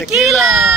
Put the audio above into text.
Tequila.